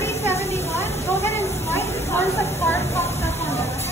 3071. Go ahead and swipe once the card pops up on the left.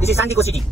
This is San Diego City.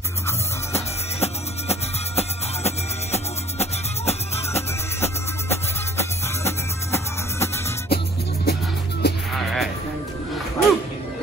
Alright.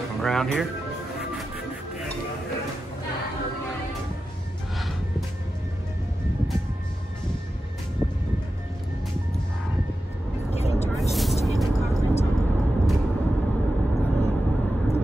Come around here.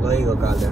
多一个干喱